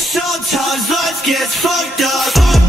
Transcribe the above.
Sometimes life gets fucked up.